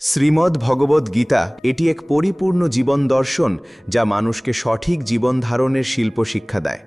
শ্রীমদ্ ভগবদ্ গীতা এটি এক পরিপূর্ণ জীবন দর্শন যা মানুষকে সঠিক জীবন ধারণের শিল্প শিক্ষা দেয়।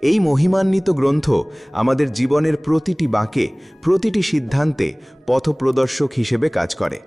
এই মহিমান্বিত গ্রন্থ আমাদের জীবনের প্রতিটি বাঁকে, প্রতিটি সিদ্ধান্তে পথপ্রদর্শক হিসেবে কাজ করে।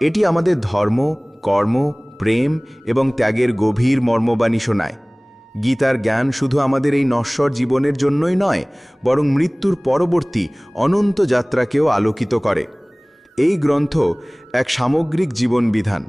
এটি আমাদের ধর্ম, কর্ম, প্রেম এবং ত্যাগের গভীর মর্মবাণী শোনায়। গীতার জ্ঞান শুধু আমাদের এই নশ্বর জীবনের জন্যই নয়, বরং মৃত্যুর পরবর্তী অনন্ত যাত্রাকেও আলোকিত করে। এই গ্রন্থ এক সামগ্রিক জীবন বিধান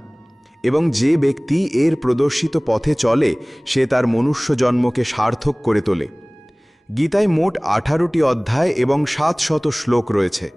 এবং যে ব্যক্তি এর প্রদর্শিত পথে চলে, সে তার মনুষ্য জন্মকে সার্থক করে তোলে। গীতায় মোট আঠারোটি অধ্যায় এবং সাত শত শ্লোক রয়েছে।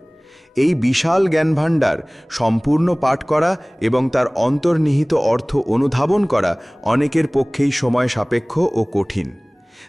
এই বিশাল জ্ঞানভাণ্ডার সম্পূর্ণ পাঠ করা এবং তার অন্তর্নিহিত অর্থ অনুধাবন করা অনেকের পক্ষেই সময় সাপেক্ষ ও কঠিন।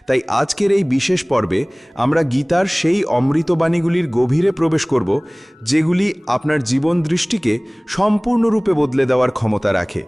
তাই আজকের এই বিশেষ পর্বে আমরা গীতার সেই অমৃতবাণীগুলির গভীরে প্রবেশ করব, যেগুলি আপনার জীবন দৃষ্টিকে সম্পূর্ণরূপে বদলে দেওয়ার ক্ষমতা রাখে।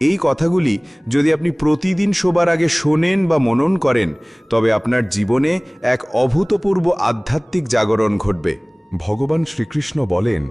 এই কথাগুলি যদি আপনি প্রতিদিন শোবার আগে শোনেন বা মনন করেন, তবে আপনার জীবনে এক অভূতপূর্ব আধ্যাত্মিক জাগরণ ঘটবে। ভগবান শ্রীকৃষ্ণ বলেন,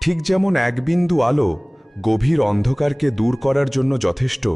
ঠিক যেমন এক বিন্দু আলো গভীর অন্ধকারকে দূর করার জন্য যথেষ্ট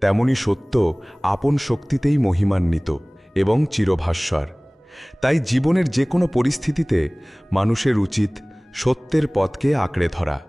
তেমনি সত্য আপন শক্তিতেই মহিমান্বিত এবং চিরভাস্বর। তাই জীবনের যে কোনো পরিস্থিতিতে মানুষের উচিত সত্যের পথকে আঁকড়ে ধরা।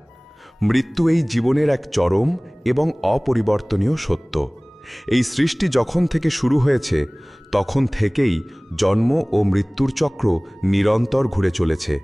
মৃত্যু এই জীবনের এক চরম এবং অপরিবর্তনীয় সত্য। এই সৃষ্টি যখন থেকে শুরু হয়েছে, তখন থেকেই জন্ম ও মৃত্যুর চক্র নিরন্তর ঘুরে চলেছে।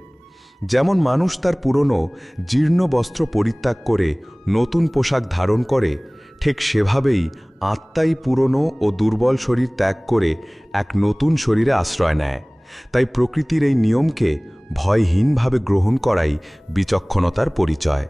যেমন মানুষ তার পুরনো জীর্ণ বস্ত্র পরিত্যাগ করে নতুন পোশাক ধারণ করে ঠিক সেভাবেই আত্মাই পুরনো ও দুর্বল শরীর ত্যাগ করে এক নতুন শরীরে আশ্রয় নেয়। তাই প্রকৃতির এই নিয়মকে ভয়হীনভাবে গ্রহণ করাই বিচক্ষণতার পরিচয়।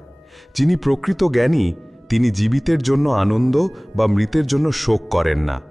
যিনি প্রকৃত জ্ঞানী, তিনি জীবিতের জন্য আনন্দ বা মৃতের জন্য শোক করেন না।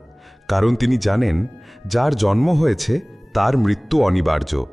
কারণ তিনি জানেন, যার জন্ম হয়েছে তার মৃত্যু অনিবার্য।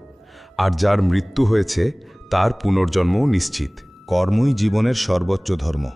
আর যার মৃত্যু হয়েছে তার পুনর্জন্মও নিশ্চিত। কর্মই জীবনের সর্বোচ্চ ধর্ম।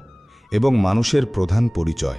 এবং মানুষের প্রধান পরিচয়।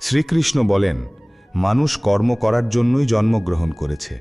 শ্রীকৃষ্ণ বলেন, মানুষ কর্ম করার জন্যই জন্মগ্রহণ করেছে।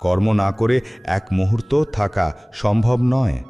কর্ম না করে এক মুহূর্ত থাকা সম্ভব নয়।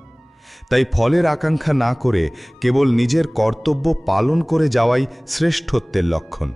তাই ফলের আকাঙ্ক্ষা না করে কেবল নিজের কর্তব্য পালন করে যাওয়াই শ্রেষ্ঠত্বের লক্ষণ।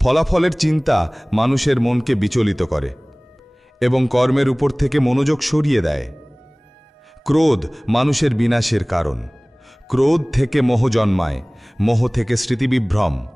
ফলাফলের চিন্তা মানুষের মনকে বিচলিত করে এবং কর্মের উপর থেকে মনোযোগ সরিয়ে দেয়। ক্রোধ মানুষের বিনাশের কারণ। ক্রোধ থেকে মোহ জন্মায়, মোহ থেকে স্মৃতিবিভ্রম।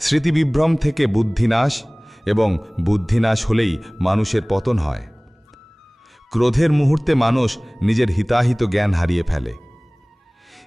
স্মৃতিবিভ্রম থেকে বুদ্ধিনাশ এবং বুদ্ধিনাশ হলেই মানুষের পতন হয়। ক্রোধের মুহূর্তে মানুষ নিজের হিতাহিত জ্ঞান হারিয়ে ফেলে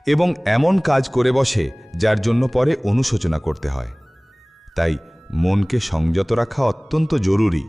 এবং এমন কাজ করে বসে যার জন্য পরে অনুশোচনা করতে হয়। তাই মনকে সংযত রাখা অত্যন্ত জরুরি।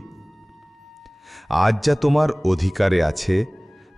আজ যা তোমার অধিকারে আছে,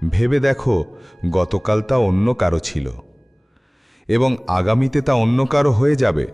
ভেবে দেখো গতকাল তা অন্য কারও ছিল। এবং আগামীতে তা অন্য কারও হয়ে যাবে।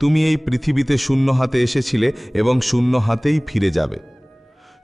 তুমি এই পৃথিবীতে শূন্য হাতে এসেছিলে এবং শূন্য হাতেই ফিরে যাবে।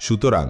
সুতরাং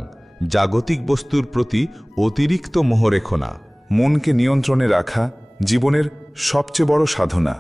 জাগতিক বস্তুর প্রতি অতিরিক্ত মোহ রেখো না মনকে নিয়ন্ত্রণে রাখা জীবনের সবচেয়ে বড় সাধনা।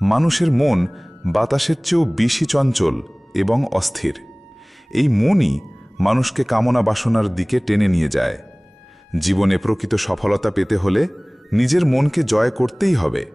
মানুষের মন বাতাসের চেয়েও বেশি চঞ্চল এবং অস্থির। এই মনই মানুষকে কামনা বাসনার দিকে টেনে নিয়ে যায়। জীবনে প্রকৃত সফলতা পেতে হলে নিজের মনকে জয় করতেই হবে।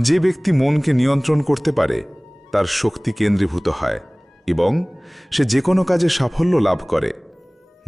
যে ব্যক্তি মনকে নিয়ন্ত্রণ করতে পারে, তার শক্তি কেন্দ্রীভূত হয় এবং সে যে কোনো কাজে সাফল্য লাভ করে।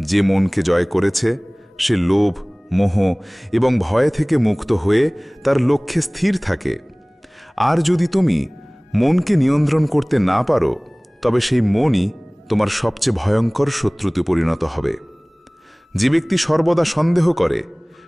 যে মনকে জয় করেছে, সে লোভ, মোহ এবং ভয় থেকে মুক্ত হয়ে তার লক্ষ্যে স্থির থাকে। আর যদি তুমি মনকে নিয়ন্ত্রণ করতে না পারো, তবে সেই মনই তোমার সবচেয়ে ভয়ঙ্কর শত্রুতে পরিণত হবে। যে ব্যক্তি সর্বদা সন্দেহ করে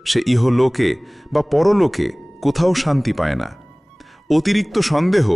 সে ইহলোকে বা পরলোকে কোথাও শান্তি পায় না। অতিরিক্ত সন্দেহ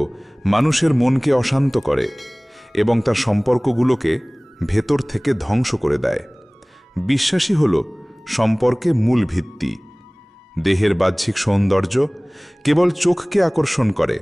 মানুষের মনকে অশান্ত করে এবং তার সম্পর্কগুলোকে ভেতর থেকে ধ্বংস করে দেয়। বিশ্বাসী হল সম্পর্কে মূল ভিত্তি। দেহের বাহ্যিক সৌন্দর্য কেবল চোখকে আকর্ষণ করে,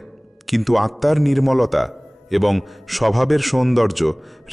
কিন্তু আত্মার নির্মলতা এবং স্বভাবের সৌন্দর্য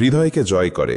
হৃদয়কে জয় করে।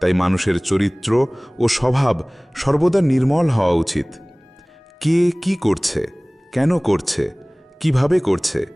তাই মানুষের চরিত্র ও স্বভাব সর্বদা নির্মল হওয়া উচিত। কে কি করছে? কেন করছে? কীভাবে করছে?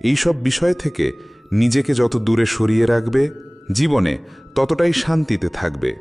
এইসব বিষয় থেকে নিজেকে যত দূরে সরিয়ে রাখবে, জীবনে ততটাই শান্তিতে থাকবে।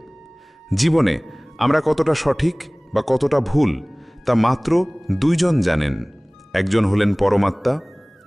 জীবনে আমরা কতটা সঠিক বা কতটা ভুল, তা মাত্র দুইজন জানেন। একজন হলেন পরমাত্মা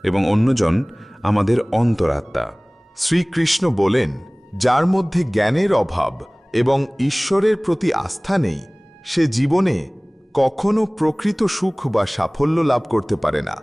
এবং অন্যজন আমাদের অন্তরাত্মা। শ্রীকৃষ্ণ বলেন, যার মধ্যে জ্ঞানের অভাব এবং ঈশ্বরের প্রতি আস্থা নেই, সে জীবনে কখনো প্রকৃত সুখ বা সাফল্য লাভ করতে পারে না।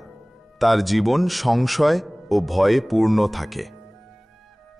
তার জীবন সংশয় ও ভয়ে পূর্ণ থাকে।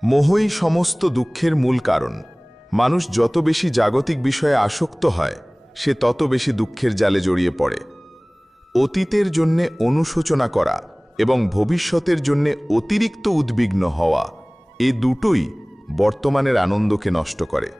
মোহই সমস্ত দুঃখের মূল কারণ। মানুষ যত বেশি জাগতিক বিষয়ে আসক্ত হয়, সে তত বেশি দুঃখের জালে জড়িয়ে পড়ে। অতীতের জন্যে অনুশোচনা করা এবং ভবিষ্যতের জন্যে অতিরিক্ত উদ্বিগ্ন হওয়া, এ দুটোই বর্তমানের আনন্দকে নষ্ট করে।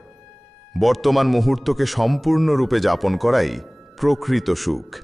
বর্তমান মুহূর্তকে সম্পূর্ণরূপে যাপন করাই প্রকৃত সুখ।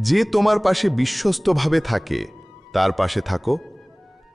যে তোমার পাশে বিশ্বস্তভাবে থাকে, তার পাশে থাকো,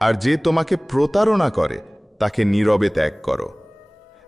আর যে তোমাকে প্রতারণা করে, তাকে নীরবে ত্যাগ করো।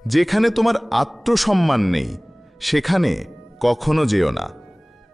যেখানে তোমার আত্মসম্মান নেই, সেখানে কখনো যেও না,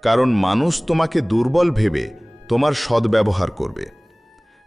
কারণ মানুষ তোমাকে দুর্বল ভেবে তোমার সদ্ব্যবহার করবে।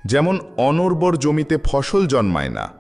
যেমন অনর্বর জমিতে ফসল জন্মায় না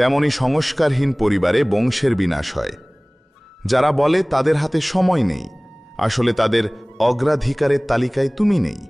তেমনি সংস্কারহীন পরিবারে বংশের বিনাশ হয়। যারা বলে তাদের হাতে সময় নেই, আসলে তাদের অগ্রাধিকারের তালিকায় তুমি নেই।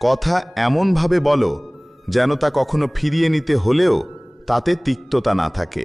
কথা এমনভাবে বলো, যেন তা কখনো ফিরিয়ে নিতে হলেও তাতে তিক্ততা না থাকে।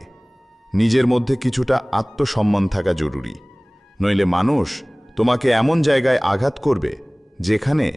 নিজের মধ্যে কিছুটা আত্মসম্মান থাকা জরুরি। নইলে মানুষ তোমাকে এমন জায়গায় আঘাত করবে, যেখানে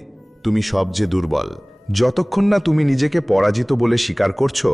তুমি সবচেয়ে দুর্বল। যতক্ষণ না তুমি নিজেকে পরাজিত বলে স্বীকার করছ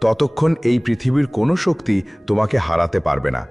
ততক্ষণ এই পৃথিবীর কোনো শক্তি তোমাকে হারাতে পারবে না।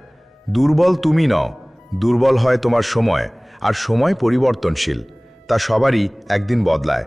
দুর্বল তুমি নও, দুর্বল হয় তোমার সময়, আর সময় পরিবর্তনশীল, তা সবারই একদিন বদলায়।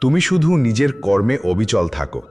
তুমি শুধু নিজের কর্মে অবিচল থাকো।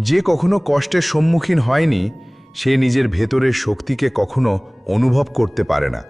যে কখনো কষ্টের সম্মুখীন হয়নি, সে নিজের ভেতরের শক্তিকে কখনো অনুভব করতে পারে না।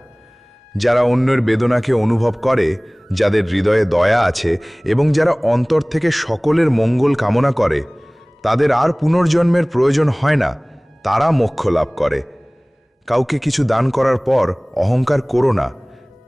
যারা অন্যের বেদনাকে অনুভব করে, যাদের হৃদয়ে দয়া আছে এবং যারা অন্তর থেকে সকলের মঙ্গল কামনা করে তাদের আর পুনর্জন্মের প্রয়োজন হয় না, তারা মোক্ষ লাভ করে। কাউকে কিছু দান করার পর অহংকার করো না।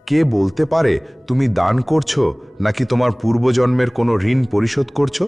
কে বলতে পারে, তুমি দান করছ, নাকি তোমার পূর্বজন্মের কোনো ঋণ পরিশোধ করছ?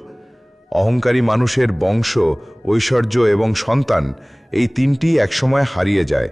অহংকারী মানুষের বংশ, ঐশ্বর্য এবং সন্তান, এই তিনটি একসময় হারিয়ে যায়।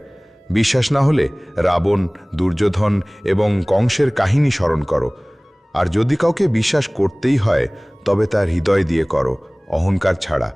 বিশ্বাস না হলে রাবণ, দুর্যোধন এবং কংসের কাহিনী স্মরণ করো। আর যদি কাউকে বিশ্বাস করতেই হয়, তবে তার হৃদয় দিয়ে করো। অহংকার ছাড়া।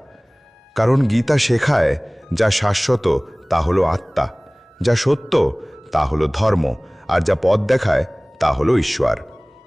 কারণ গীতা শেখায়, যা শাশ্বত, তা হলো আত্মা। যা সত্য, তা হলো ধর্ম। আর যা পথ দেখায়, তা হলো ঈশ্বর।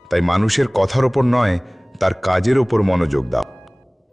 তাই মানুষের কথার ওপর নয়, তার কাজের ওপর মনোযোগ দাও।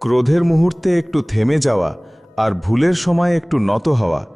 ক্রোধের মুহূর্তে একটু থেমে যাওয়া আর ভুলের সময় একটু নত হওয়া,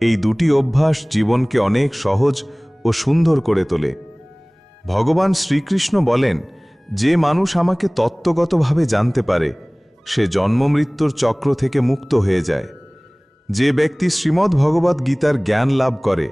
এই দুটি অভ্যাস জীবনকে অনেক সহজ ও সুন্দর করে তোলে। ভগবান শ্রীকৃষ্ণ বলেন, যে মানুষ আমাকে তত্ত্বগতভাবে জানতে পারে সে জন্মমৃত্যুর চক্র থেকে মুক্ত হয়ে যায়। যে ব্যক্তি শ্রীমদ্ ভগবদ্ গীতার জ্ঞান লাভ করে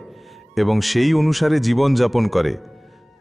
এবং সেই অনুসারে জীবনযাপন করে,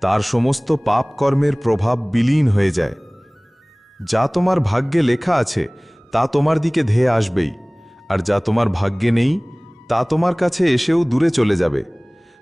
তার সমস্ত পাপ কর্মের প্রভাব বিলীন হয়ে যায়। যা তোমার ভাগ্যে লেখা আছে, তা তোমার দিকে ধেয়ে আসবেই, আর যা তোমার ভাগ্যে নেই, তা তোমার কাছে এসেও দূরে চলে যাবে।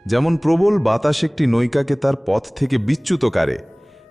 যেমন প্রবল বাতাস একটি নৌকাকে তার পথ থেকে বিচ্যুত করে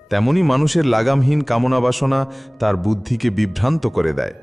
তেমনি মানুষের লাগামহীন কামনা বাসনা তার বুদ্ধিকে বিভ্রান্ত করে দেয়।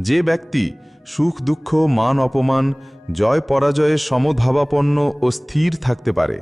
যে ব্যক্তি সুখ, দুঃখ, মান অপমান, জয় পরাজয়ে সমভাবাপন্ন ও স্থির থাকতে পারে,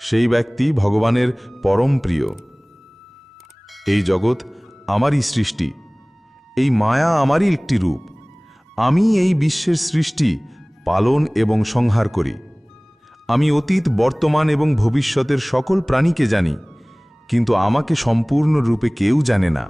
সেই ব্যক্তি ভগবানের পরম প্রিয়। এই জগৎ আমারই সৃষ্টি, এই মায়া আমারই একটি রূপ, আমি এই বিশ্বের সৃষ্টি, পালন এবং সংহার করি। আমি অতীত, বর্তমান এবং ভবিষ্যতের সকল প্রাণীকে জানি কিন্তু আমাকে সম্পূর্ণরূপে কেউ জানে না।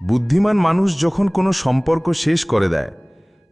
বুদ্ধিমান মানুষ যখন কোনো সম্পর্ক শেষ করে দেয়,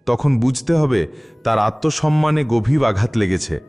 তখন বুঝতে হবে তার আত্মসম্মানে গভীর আঘাত লেগেছে।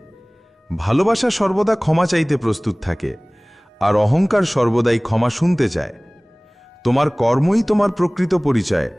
ভালোবাসা সর্বদা ক্ষমা চাইতে প্রস্তুত থাকে, আর অহংকার সর্বদাই ক্ষমা শুনতে চায়। তোমার কর্মই তোমার প্রকৃত পরিচয়।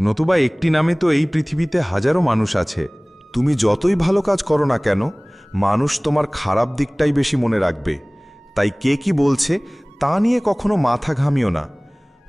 নতুবা একটি নামে তো এই পৃথিবীতে হাজারো মানুষ আছে। তুমি যতই ভালো কাজ করো না কেন, মানুষ তোমার খারাপ দিকটাই বেশি মনে রাখবে। তাই কে কি বলছে তা নিয়ে কখনো মাথা ঘামিও না।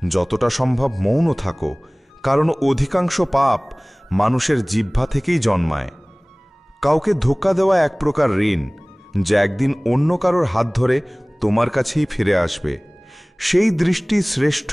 যতটা সম্ভব মৌন থাকো, কারণ অধিকাংশ পাপ মানুষের জিহ্বা থেকেই জন্মায়। কাউকে ধোকা দেওয়া এক প্রকার ঋণ, যা একদিন অন্য কারোর হাত ধরে তোমার কাছেই ফিরে আসবে। সেই দৃষ্টি শ্রেষ্ঠ,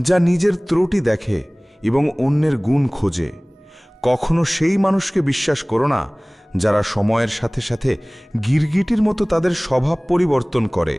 যা নিজের ত্রুটি দেখে এবং অন্যের গুণ খোঁজে। কখনো সেই মানুষকে বিশ্বাস করো না যারা সময়ের সাথে সাথে গিরগিটির মতো তাদের স্বভাব পরিবর্তন করে।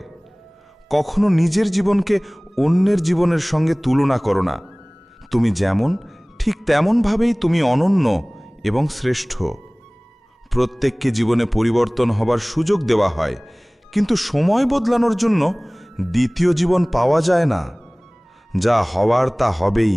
কখনো নিজের জীবনকে অন্যের জীবনের সঙ্গে তুলনা করো না। তুমি যেমন, ঠিক তেমনভাবেই তুমি অনন্য এবং শ্রেষ্ঠ। প্রত্যেককে জীবনে পরিবর্তন হবার সুযোগ দেওয়া হয়, কিন্তু সময় বদলানোর জন্য দ্বিতীয় জীবন পাওয়া যায় না। যা হওয়ার তা হবেই,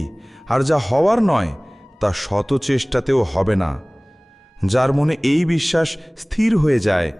আর যা হওয়ার নয়, তা শত চেষ্টাতেও হবে না। যার মনে এই বিশ্বাস স্থির হয়ে যায়,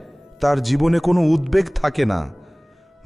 তার জীবনে কোনো উদ্বেগ থাকে না।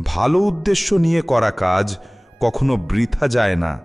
ভালো উদ্দেশ্য নিয়ে করা কাজ কখনো বৃথা যায় না।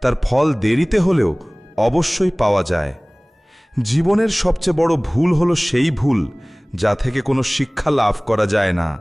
তার ফল দেরিতে হলেও অবশ্যই পাওয়া যায়। জীবনের সবচেয়ে বড় ভুল হলো সেই ভুল যা থেকে কোনো শিক্ষা লাভ করা যায় না।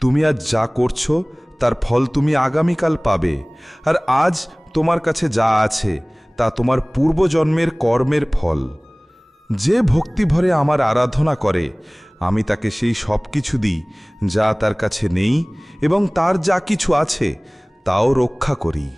তুমি আজ যা করছ, তার ফল তুমি আগামীকাল পাবে। আর আজ তোমার কাছে যা আছে, তা তোমার পূর্বজন্মের কর্মের ফল। যে ভক্তি ভরে আমার আরাধনা করে, আমি তাকে সেই সব কিছু দিই, যা তার কাছে নেই এবং তার যা কিছু আছে, তাও রক্ষা করি।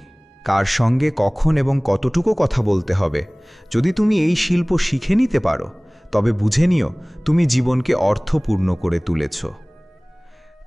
কার সঙ্গে, কখন এবং কতটুকু কথা বলতে হবে? যদি তুমি এই শিল্প শিখে নিতে পারো, তবে বুঝে নিও, তুমি জীবনকে অর্থপূর্ণ করে তুলেছ।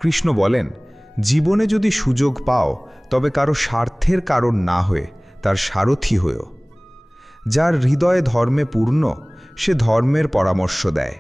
কৃষ্ণ বলেন, জীবনে যদি সুযোগ পাও, তবে কারও স্বার্থের কারণ না হয়ে তার সারথি হয়েও যার হৃদয়ে ধর্মে পূর্ণ সে ধর্মের পরামর্শ দেয়।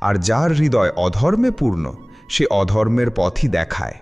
আর যার হৃদয় অধর্মে পূর্ণ, সে অধর্মের পথই দেখায়।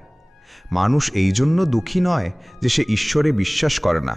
মানুষ এই জন্য দুঃখী নয় যে সে ঈশ্বরে বিশ্বাস করে না,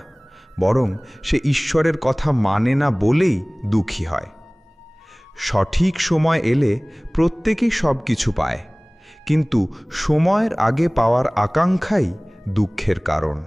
বরং সে ঈশ্বরের কথা মানে না বলেই দুঃখী হয়। সঠিক সময় এলে প্রত্যেকেই সব কিছু পায়, কিন্তু সময়ের আগে পাওয়ার আকাঙ্ক্ষাই দুঃখের কারণ।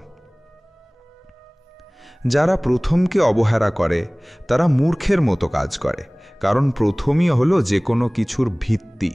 যারা প্রথমকে অবহেলা করে, তারা মূর্খের মতো কাজ করে, কারণ প্রথমই হলো যে কোনো কিছুর ভিত্তি।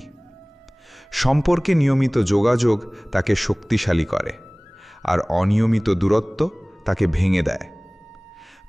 সম্পর্কে নিয়মিত যোগাযোগ তাকে শক্তিশালী করে, আর অনিয়মিত দূরত্ব তাকে ভেঙে দেয়।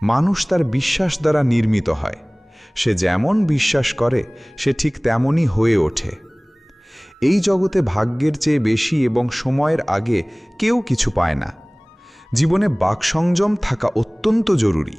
মানুষ তার বিশ্বাস দ্বারা নির্মিত হয়, সে যেমন বিশ্বাস করে, সে ঠিক তেমনই হয়ে ওঠে। এই জগতে ভাগ্যের চেয়ে বেশি এবং সময়ের আগে কেউ কিছু পায় না। জীবনে বাকসংযম থাকা অত্যন্ত জরুরি,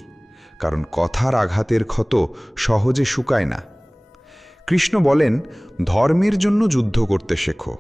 কারণ কথার আঘাতের ক্ষত সহজে শুকায় না। কৃষ্ণ বলেন, ধর্মের জন্য যুদ্ধ করতে শেখো।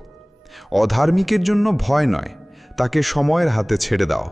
অধার্মিকের জন্য ভয় নয়, তাকে সময়ের হাতে ছেড়ে দাও।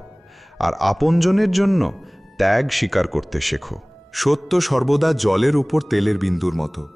আর আপনজনের জন্য ত্যাগ স্বীকার করতে শেখো। সত্য সর্বদা জলের উপর তেলের বিন্দুর মতো।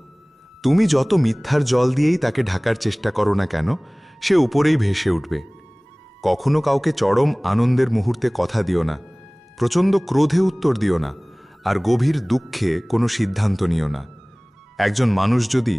তুমি যত মিথ্যার জল দিয়েই তাকে ঢাকার চেষ্টা করো না কেন, সে উপরেই ভেসে উঠবে। কখনো কাউকে চরম আনন্দের মুহূর্তে কথা দিও না, প্রচণ্ড ক্রোধে উত্তর দিও না, আর গভীর দুঃখে কোনো সিদ্ধান্ত নিও না। একজন মানুষ যদি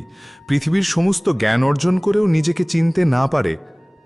পৃথিবীর সমস্ত জ্ঞান অর্জন করেও নিজেকে চিনতে না পারে,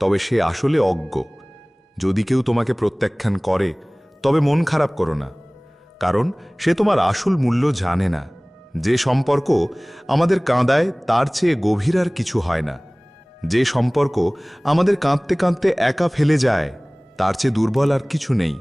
তবে সে আসলে অজ্ঞ। যদি কেউ তোমাকে প্রত্যাখ্যান করে, তবে মন খারাপ করো না, কারণ সে তোমার আসল মূল্য জানে না। যে সম্পর্ক আমাদের কাঁদায়, তার চেয়ে গভীর আর কিছু হয় না। যে সম্পর্ক আমাদের কাঁদতে কাঁদতে একা ফেলে যায়, তার চেয়ে দুর্বল আর কিছু নেই।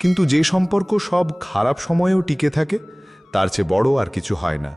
কিন্তু যে সম্পর্ক সব খারাপ সময়েও টিকে থাকে, তার চেয়ে বড় আর কিছু হয় না।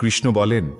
কৃষ্ণ বলেন,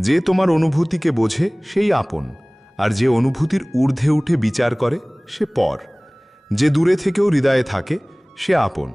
যে তোমার অনুভূতিকে বোঝে, সেই আপন। আর যে অনুভূতির ঊর্ধ্বে উঠে বিচার করে, সে পর। যে দূরে থেকেও হৃদয়ে থাকে, সে আপন।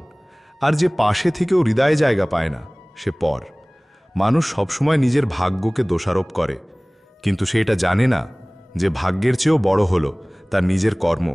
আর যে পাশে থেকেও হৃদয়ে জায়গা পায় না, সে পর। মানুষ সবসময় নিজের ভাগ্যকে দোষারোপ করে। কিন্তু সে এটা জানে না যে ভাগ্যের চেয়েও বড় হলো তার নিজের কর্ম,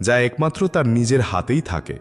যা একমাত্র তার নিজের হাতেই থাকে।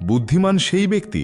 বুদ্ধিমান সেই ব্যক্তি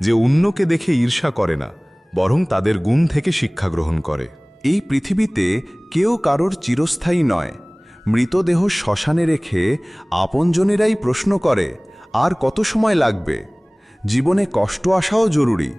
যে অন্যকে দেখে ঈর্ষা করে না, বরং তাদের গুণ থেকে শিক্ষা গ্রহণ করে। এই পৃথিবীতে কেউ কারোর চিরস্থায়ী নয়। মৃতদেহ শ্মশানে রেখে আপনজনেরাই প্রশ্ন করে, আর কত সময় লাগবে? জীবনে কষ্ট আসাও জরুরি,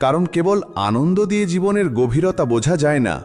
কারণ কেবল আনন্দ দিয়ে জীবনের গভীরতা বোঝা যায় না।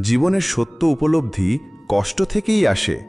জীবনের সত্য উপলব্ধি কষ্ট থেকেই আসে।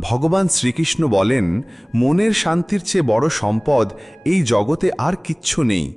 ভগবান শ্রীকৃষ্ণ বলেন, মনের শান্তির চেয়ে বড় সম্পদ এই জগতে আর কিচ্ছু নেই।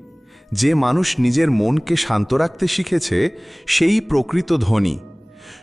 যে মানুষ নিজের মনকে শান্ত রাখতে শিখেছে, সেই প্রকৃত ধনী।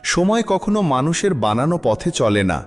সময় কখনো মানুষের বানানো পথে চলে না।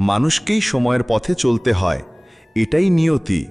মানুষকেই সময়ের পথে চলতে হয়। এটাই নিয়তি।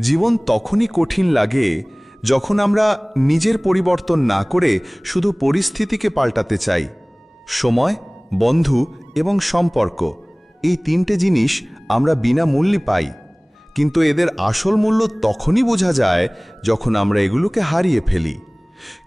জীবন তখনই কঠিন লাগে যখন আমরা নিজের পরিবর্তন না করে শুধু পরিস্থিতিকে পাল্টাতে চাই। সময়, বন্ধু এবং সম্পর্ক। এই তিনটে জিনিস আমরা বিনামূল্যে পাই। কিন্তু এদের আসল মূল্য তখনই বোঝা যায় যখন আমরা এগুলোকে হারিয়ে ফেলি।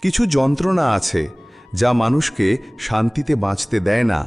কিছু যন্ত্রণা আছে যা মানুষকে শান্তিতে বাঁচতে দেয় না।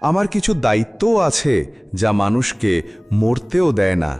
আমার কিছু দায়িত্বও আছে যা মানুষকে মরতেও দেয় না।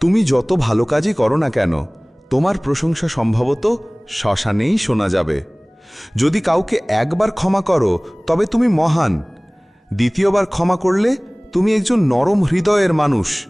তুমি যত ভালো কাজই করো না কেন, তোমার প্রশংসা সম্ভবত শ্মশানেই শোনা যাবে। যদি কাউকে একবার ক্ষমা করো, তবে তুমি মহান। দ্বিতীয়বার ক্ষমা করলে তুমি একজন নরম হৃদয়ের মানুষ।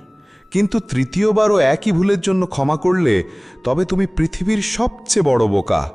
কিন্তু তৃতীয়বারও একই ভুলের জন্য ক্ষমা করলে, তবে তুমি পৃথিবীর সবচেয়ে বড় বোকা।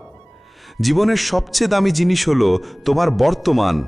জীবনের সবচেয়ে দামি জিনিস হলো তোমার বর্তমান।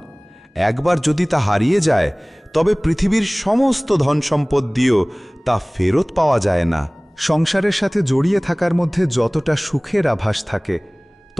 একবার যদি তা হারিয়ে যায়, তবে পৃথিবীর সমস্ত ধন সম্পদ দিয়েও তা ফেরত পাওয়া যায় না। সংসারের সাথে জড়িয়ে থাকার মধ্যে যতটা সুখের আভাস থাকে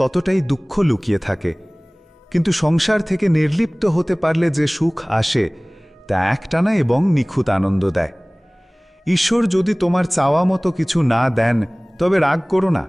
ততটাই দুঃখ লুকিয়ে থাকে। কিন্তু সংসার থেকে নির্লিপ্ত হতে পারলে যে সুখ আসে, তা একটানা এবং নিখুঁত আনন্দ দেয়। ঈশ্বর যদি তোমার চাওয়া মতো কিছু না দেন, তবে রাগ করো না,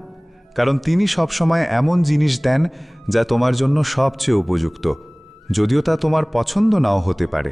কারণ তিনি সবসময় এমন জিনিস দেন যা তোমার জন্য সবচেয়ে উপযুক্ত, যদিও তা তোমার পছন্দ নাও হতে পারে।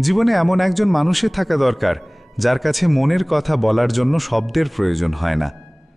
জীবনে এমন একজন মানুষের থাকা দরকার, যার কাছে মনের কথা বলার জন্য শব্দের প্রয়োজন হয় না,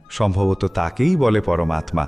সম্ভবত তাকেই বলে পরমাত্মা।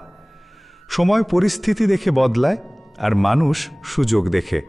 সময় পরিস্থিতি দেখে বদলায় আর মানুষ সুযোগ দেখে।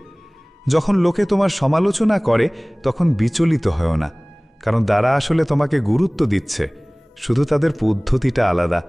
যখন লোকে তোমার সমালোচনা করে, তখন বিচলিত হও না, কারণ তারা আসলে তোমাকে গুরুত্ব দিচ্ছে, শুধু তাদের পদ্ধতিটা আলাদা।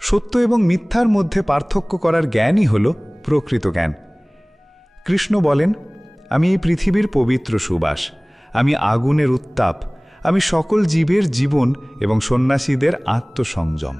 সত্য এবং মিথ্যার মধ্যে পার্থক্য করার জ্ঞানই হল প্রকৃত জ্ঞান। কৃষ্ণ বলেন, আমি এই পৃথিবীর পবিত্র সুবাস, আমি আগুনের উত্তাপ, আমি সকল জীবের জীবন এবং সন্ন্যাসীদের আত্মসংযম।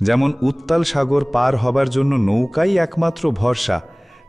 যেমন উত্তাল সাগর পার হবার জন্য নৌকাই একমাত্র ভরসা,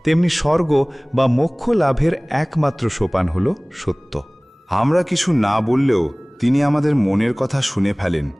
তেমনি স্বর্গ বা মোক্ষ লাভের একমাত্র সোপান হল সত্য। আমরা কিছু না বললেও তিনি আমাদের মনের কথা শুনে ফেলেন।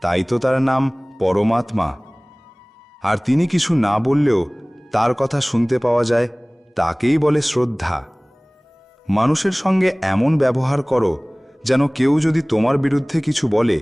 তাই তো তার নাম পরমাত্মা। আর তিনি কিছু না বললেও তার কথা শুনতে পাওয়া যায়, তাকেই বলে শ্রদ্ধা। মানুষের সঙ্গে এমন ব্যবহার করো যেন কেউ যদি তোমার বিরুদ্ধে কিছু বলে,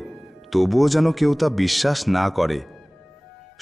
তবুও যেন কেউ তা বিশ্বাস না করে।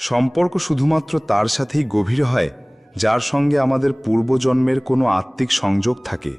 সম্পর্ক শুধুমাত্র তার সাথেই গভীর হয়, যার সঙ্গে আমাদের পূর্বজন্মের কোনো আত্মিক সংযোগ থাকে।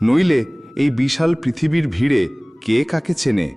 নইলে এই বিশাল পৃথিবীর ভিড়ে কে কাকে চেনে?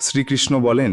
শ্রীকৃষ্ণ বলেন,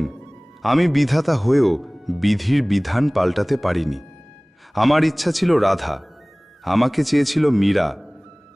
আমি বিধাতা হয়েও বিধির বিধান পাল্টাতে পারিনি। আমার ইচ্ছা ছিল রাধা, আমাকে চেয়েছিল মীরা,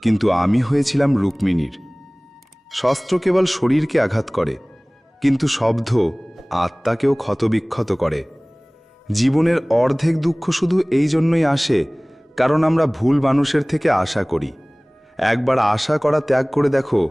কিন্তু আমি হয়েছিলাম রুক্মিণীর। শস্ত্র কেবল শরীরকে আঘাত করে, কিন্তু শব্দ আত্মাকেও ক্ষতবিক্ষত করে। জীবনের অর্ধেক দুঃখ শুধু এই জন্যই আসে, কারণ আমরা ভুল মানুষের থেকে আশা করি। একবার আশা করা ত্যাগ করে দেখো,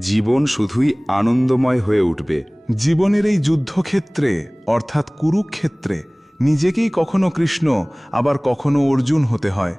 জীবন শুধুই আনন্দময় হয়ে উঠবে। জীবনের এই যুদ্ধক্ষেত্রে, অর্থাৎ কুরুক্ষেত্রে, নিজেকেই কখনো কৃষ্ণ, আবার কখনো অর্জুন হতে হয়।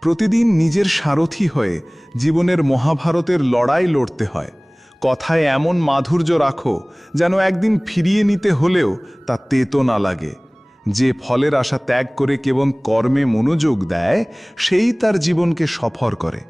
প্রতিদিন নিজের সারথি হয়ে জীবনের মহাভারতের লড়াই লড়তে হয়। কথায় এমন মাধুর্য রাখো, যেন একদিন ফিরিয়ে নিতে হলেও তা তেতো না লাগে। যে ফলের আশা ত্যাগ করে কেবল কর্মে মনোযোগ দেয়, সেই তার জীবনকে সফর করে।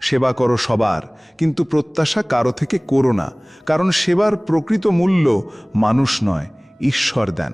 সেবা করো সবার, কিন্তু প্রত্যাশা কারও থেকে করো না, কারণ সেবার প্রকৃত মূল্য মানুষ নয়, ঈশ্বর দেন।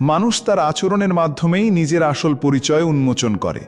মানুষ তার আচরণের মাধ্যমেই নিজের আসল পরিচয় উন্মোচন করে।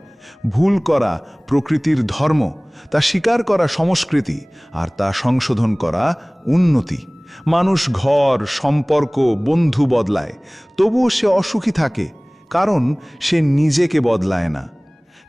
ভুল করা প্রকৃতির ধর্ম, তা স্বীকার করা সংস্কৃতি, আর তা সংশোধন করা উন্নতি। মানুষ ঘর, সম্পর্ক, বন্ধু বদলায়। তবুও সে অসুখী থাকে, কারণ সে নিজেকে বদলায় না।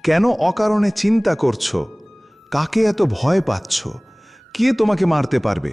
কেন অকারণে চিন্তা করছ? কাকে এত ভয় পাচ্ছ? কে তোমাকে মারতে পারবে?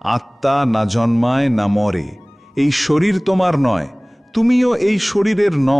আত্মা না জন্মায় না মরে। এই শরীর তোমার নয়, তুমিও এই শরীরের ন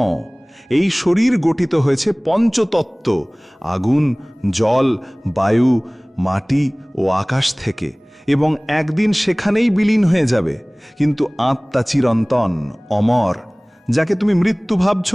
এই শরীর গঠিত হয়েছে পঞ্চতত্ত্ব, আগুন, জল, বায়ু, মাটি ও আকাশ থেকে। এবং একদিন সেখানেই বিলীন হয়ে যাবে। কিন্তু আত্মা চিরন্তন, অমর, যাকে তুমি মৃত্যু ভাবছ,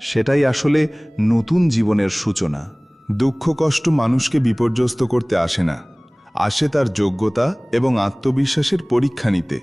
সেটাই আসলে নতুন জীবনের সূচনা। দুঃখ, কষ্ট মানুষকে বিপর্যস্ত করতে আসে না। আসে তার যোগ্যতা এবং আত্মবিশ্বাসের পরীক্ষা নিতে।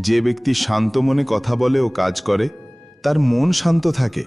যে ব্যক্তি শান্ত মনে কথা বলে ও কাজ করে, তার মন শান্ত থাকে।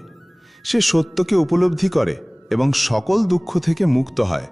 সে সত্যকে উপলব্ধি করে এবং সকল দুঃখ থেকে মুক্ত হয়।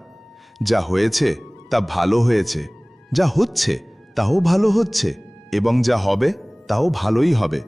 যা হয়েছে, তা ভালো হয়েছে। যা হচ্ছে, তাও ভালো হচ্ছে, এবং যা হবে, তাও ভালোই হবে।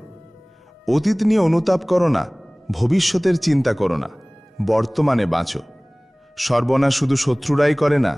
অতীত নিয়ে অনুতাপ করো না, ভবিষ্যতের চিন্তা করো না, বর্তমানে বাঁচো। সর্বনা শুধু শত্রুরাই করে না,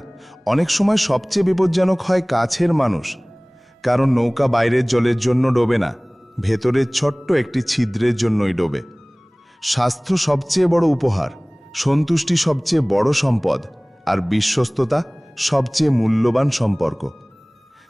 অনেক সময় সবচেয়ে বিপজ্জনক হয় কাছের মানুষ। কারণ নৌকা বাইরের জলের জন্য ডোবে না, ভেতরের ছোট্ট একটি ছিদ্রের জন্যই ডোবে। স্বাস্থ্য সবচেয়ে বড় উপহার, সন্তুষ্টি সবচেয়ে বড় সম্পদ, আর বিশ্বস্ততা সবচেয়ে মূল্যবান সম্পর্ক।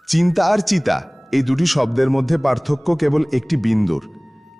চিন্তা আর চিতা এই দুটি শব্দের মধ্যে পার্থক্য কেবল একটি বিন্দুর,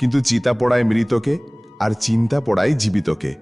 কিন্তু চিতা পড়ায় মৃতকে আর চিন্তা পড়ায় জীবিতকে।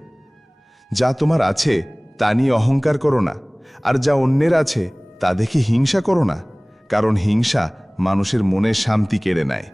যা তোমার আছে, তা নিয়ে অহংকার করো না, আর যা অন্যের আছে, তা দেখে হিংসা করো না, কারণ হিংসা মানুষের মনের শান্তি কেড়ে নেয়।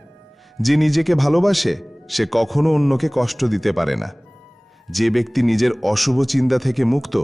যে নিজেকে ভালোবাসে, সে কখনো অন্যকে কষ্ট দিতে পারে না। যে ব্যক্তি নিজের অশুভ চিন্তা থেকে মুক্ত,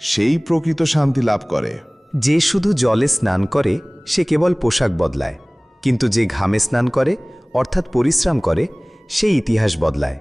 সেই প্রকৃত শান্তি লাভ করে। যে শুধু জলে স্নান করে, সে কেবল পোশাক বদলায়। কিন্তু যে ঘামে স্নান করে, অর্থাৎ পরিশ্রম করে, সে ইতিহাস বদলায়।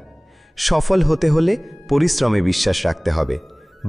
সফল হতে হলে পরিশ্রমে বিশ্বাস রাখতে হবে।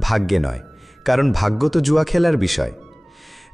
ভাগ্যে নয়, কারণ ভাগ্য তো জুয়া খেলার বিষয়।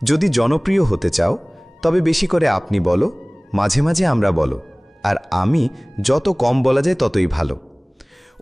যদি জনপ্রিয় হতে চাও, তবে বেশি করে আপনি বলো, মাঝে মাঝে আমরা বলো, আর আমি যত কম বলা যায় ততই ভালো।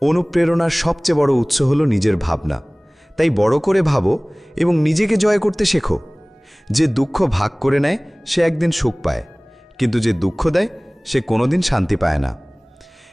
অনুপ্রেরণার সবচেয়ে বড় উৎস হলো নিজের ভাবনা। তাই বড় করে ভাবো এবং নিজেকে জয় করতে শেখো। যে দুঃখ ভাগ করে নেয়, সে একদিন সুখ পায়। কিন্তু যে দুঃখ দেয়, সে কোনোদিন শান্তি পায় না।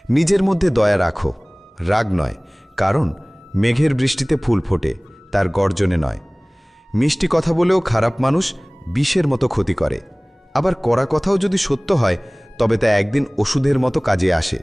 নিজের মধ্যে দয়া রাখো। রাগ নয়, কারণ মেঘের বৃষ্টিতে ফুল ফোটে, তার গর্জনে নয়। মিষ্টি কথা বলেও খারাপ মানুষ বিষের মতো ক্ষতি করে। আবার করা কথাও যদি সত্য হয়, তবে তা একদিন ওষুধের মতো কাজে আসে।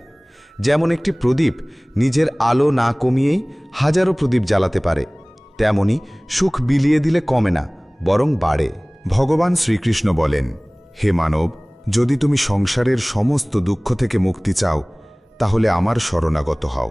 যেমন একটি প্রদীপ নিজের আলো না কমিয়েই হাজারো প্রদীপ জ্বালাতে পারে। তেমনি সুখ বিলিয়ে দিলে কমে না, বরং বাড়ে। ভগবান শ্রীকৃষ্ণ বলেন, হে মানব, যদি তুমি সংসারের সমস্ত দুঃখ থেকে মুক্তি চাও, তাহলে আমার শরণাগত হও।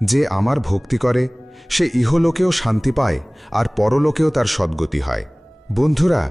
যে আমার ভক্তি করে, সে ইহলোকেও শান্তি পায় আর পরলোকেও তার সদ্গতি হয়। বন্ধুরা,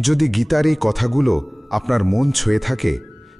যদি গীতার এই কথাগুলো আপনার মন ছুঁয়ে থাকে,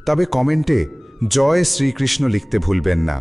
তবে কমেন্টে জয় শ্রীকৃষ্ণ লিখতে ভুলবেন না।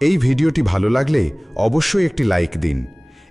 এই ভিডিওটি ভালো লাগলে অবশ্যই একটি লাইক দিন।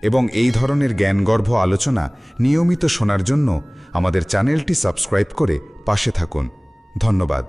এবং এই ধরনের জ্ঞানগর্ভ আলোচনা নিয়মিত শোনার জন্য আমাদের চ্যানেলটি সাবস্ক্রাইব করে পাশে থাকুন। ধন্যবাদ।